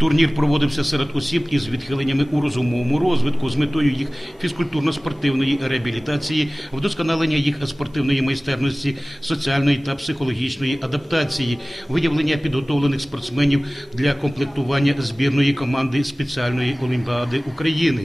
Турнір проводився серед осіб із відхиленнями у розумовому розвитку з метою їх фізкультурно-спортивної реабілітації, вдосконалення їх спортивної майстерності, соціальної та психологічної адаптації, виявлення підготовлених спортсменів для комплектування збірної команди спеціальної олімпіади України.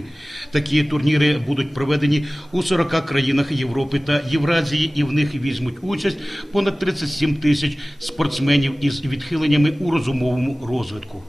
Такі турніри будуть проведені у 40 країнах Європи та Євразії, і в них візьмуть участь понад 37 тисяч спортсменів із відхиленнями у розумовому розвитку.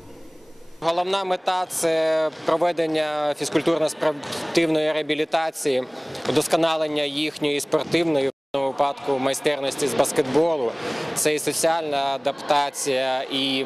Головна мета це проведення фізкультурно-спортивної реабілітації, удосконалення їхньої спортивної в випадку майстерності з баскетболу. Це і соціальна адаптація, і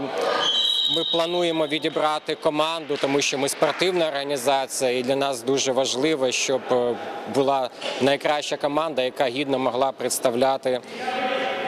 ми плануємо відібрати команду, тому що ми спортивна організація, і для нас дуже важливо, щоб е, була найкраща команда, яка гідно могла представляти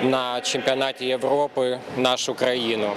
на чемпіонаті Європи нашу країну.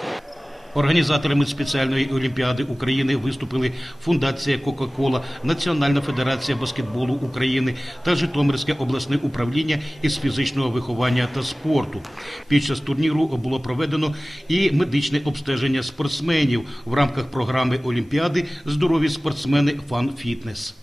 Організаторами спеціальної олімпіади України виступили Фундація Кока-Кола, Національна федерація баскетболу України та Житомирське обласне управління із фізичного виховання та спорту. Під час турніру було проведено і медичне обстеження спортсменів в рамках програми Олімпіади Здорові спортсмени Фан Фітнес.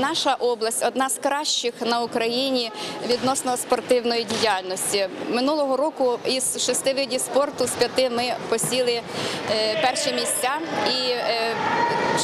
Наша область одна з кращих на Україні відносно спортивної діяльності. Минулого року із шести видів спорту з п'яти ми посіли е, перші місця і е,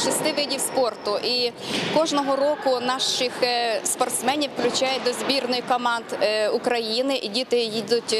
шести видів спорту. І кожного року наших е, спортсменів включають до збірної команд України, і діти їдуть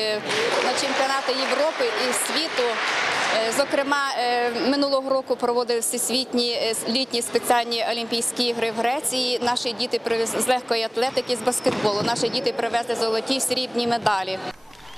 на чемпіонати Європи і світу. Е, Зокрема, е, минулого року проводили всесвітні е, літні спеціальні Олімпійські ігри в Греції. Наші діти привезли з легкої атлетики, з баскетболу. Наші діти привезли золоті срібні медалі.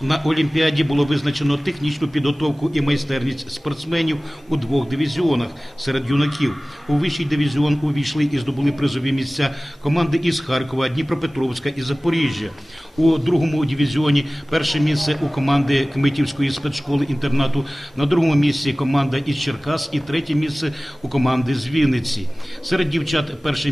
На Олімпіаді було визначено технічну підготовку і майстерність спортсменів у двох дивізіонах серед юнаків. У вищий дивізіон увійшли і здобули призові місця команди із Харкова, Дніпропетровська і Запоріжжя. У другому дивізіоні перше місце у команди Кмитівської спецшколи інтернату, на другому місці команда із Черкас і третє місце у команди з Вінниці. Серед дівчат перше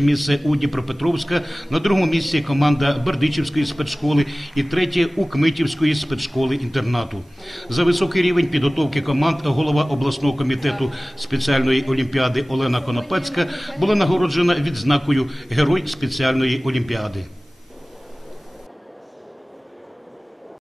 місце у Дніпропетровська, на другому місці команда Бердичівської спецшколи і третє у Кмитівської спецшколи інтернату. За високий рівень підготовки команд голова обласного комітету спеціальної олімпіади Олена Конопецька була нагороджена відзнакою Герой спеціальної олімпіади.